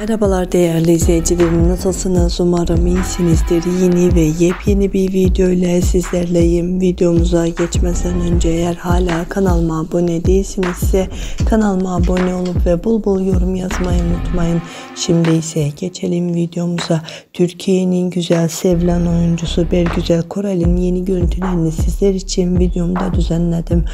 Merhabalar değerli izleyicilerim. Nasılsınız? Umarım iyisinizdir. Yeni ve yepyeni bir video ile sizlerleyim. Videomuza geçmeden önce eğer hala kanalıma abone değilsinizse kanalıma abone olup ve bul bul yorum yazmayı unutmayın. Şimdi ise geçelim videomuza. Türkiye'nin güzel sevilen oyuncusu Bergüzel Koral'in yeni görüntülerini sizler için videomda düzenledim.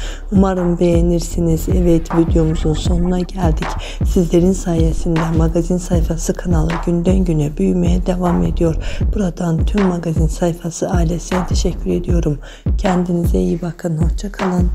Umarım beğenirsiniz. Evet videomuzun sonuna geldik. Sizlerin sayesinde magazin sayesinde sayfası kanalı günden güne büyümeye devam ediyor. Buradan tüm magazin sayfası ailesine teşekkür ediyorum. Kendinize iyi bakın. Hoşçakalın.